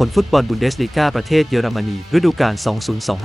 ผลฟุตบอลบุนเดสลีกาประเทศเยอรมนีฤดูกาล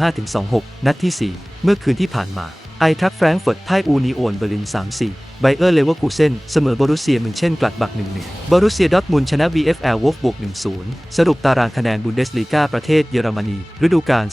2025-26 นัดที่ 4 เมื่อคืนที่ผ่านมา ไอทรัคแฟรงก์เฟิร์ตพ่ายอูนิโอนเบอร์ลิน 3-4 ไบเออร์เลเวอร์คูเซนเสมอบอรุสเซียมึนเช่นกลัดบัก 1-1บอรุสเซียดอทมุนชนะ VFL วอฟบวก 1-0 สรุปตารางคะแนนบุนเดสลีกาประเทศเยอรมนีฤดูกาล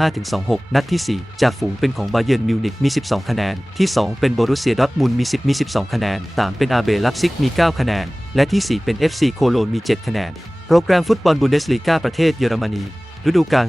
2025-26 นัดที่ 4 จากฝูงเป็นของบาเยิร์นมิวนิกมี 12 คะแนน ที่ 2 เป็นบอรุสเซียดอทมุนมี 10 มี 12 คะแนน 3 เป็นอาเบลับซิกมี 9 คะแนน และที่ 4 เป็น FC โคโลนมี 7 คะแนน รแกรมฟุตบอลบุนเดสลีกาประเทศเยอรมนี ฤดูกาล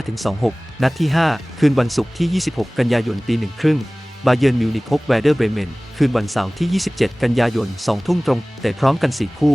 2025-26 นัดที่ 5 คืนวันศุกร์ที่ 26 กันยายนตีหนึ่งครึ่ง บาเยิร์นมิวนิกพบแวเดอร์เบรเมน คืนวันเสาร์ที่ 27 กันยายน 2 ทุ่มตรง แต่พร้อมกัน 4 คู่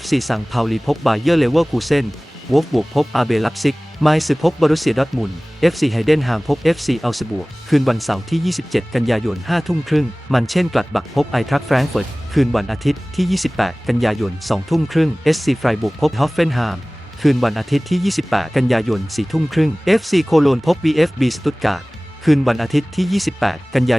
FC สังเปาลีพบบาเยอร์เลเวอร์คูเซนวอฟบวกพบอาเบลับซิก ไมซ์พบบอรุเซียดอทมุนด์ FC ไฮเดนฮามพบ FC อัลสบวก คืนวันเสาร์ที่ 27 กันยายน 5 ทุ่มครึ่ง มันเช่นกลัดบักพบไอทรัคแฟรงก์เฟิร์ต คืนวันอาทิตย์ที่ 28 กันยายน 2 ทุ่มครึ่ง SC ไฟบุกพบฮอฟเฟนไฮม์คืนวันอาทิตย์ที่ 28 กันยายน 4 ทุ่มครึ่ง FC โคโลนพบ VFB สตุตการ์ดคืนวันอาทิตย์ที่ 28 กันยา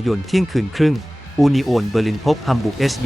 ยนเที่ยงคืนครึ่ง อูนิโอนเบอร์ลินพบฮัมบูร์ก SV